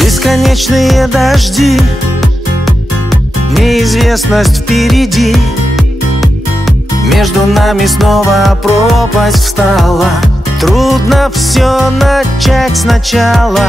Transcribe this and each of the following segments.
Бесконечные дожди Неизвестность впереди. Между нами снова пропасть встала. Трудно все начать сначала.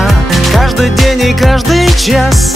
Каждый день и каждый час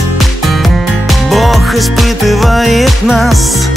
Бог испытывает нас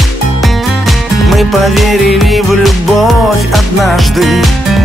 Поверили в любовь однажды.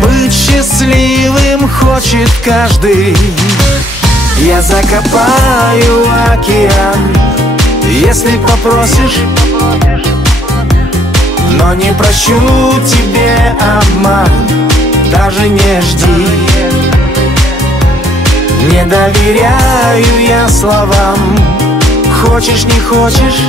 Быть счастливым хочет каждый. Я закопаю океан. Если попросишь Но не прощу тебе обман. Даже не жди. Не доверяю я словам. Хочешь, не хочешь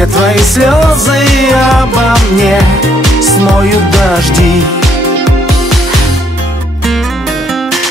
Все твои слезы обо мне Смоют дожди.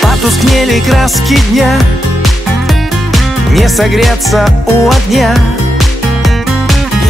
Потускнели краски дня Не согреться у огня.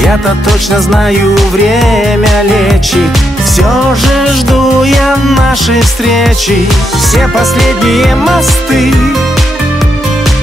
Я-то точно знаю, время лечит. Все же жду я нашей встречи. Все последние мосты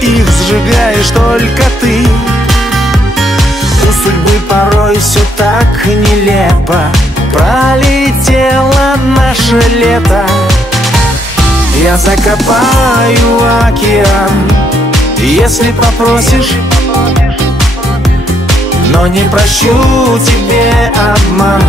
их сжигаешь только ты судьбы порой все так нелепо. Пролетело наше лето. Я закопаю океан. Если попросишь Но не прощу тебе обман.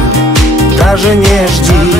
Даже не жди.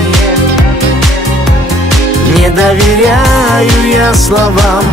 Не доверяю я словам.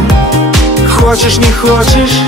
Хочешь, не хочешь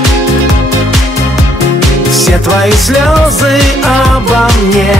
Все твои слезы обо мне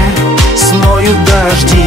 Смоют дожди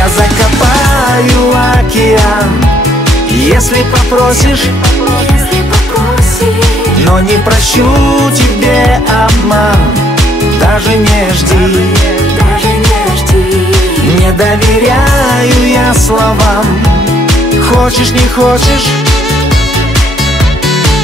Я закопаю океан. Если попросишь Если попросишь, Но не прощу тебе обман. Даже не жди. Даже не жди. Не доверяю я словам. Хочешь, не хочешь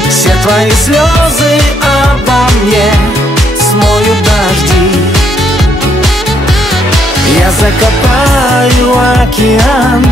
Все твои слезы обо мне Смоют дожди. Я закопаю океан.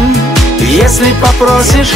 Если попросишь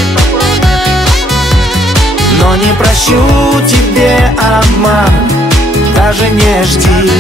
Но не прощу тебе обман. Даже не жди.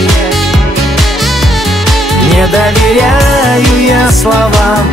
Не доверяю я словам.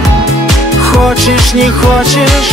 Хочешь, не хочешь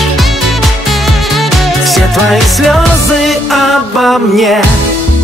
Все твои слезы обо мне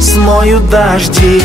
Смоют дожди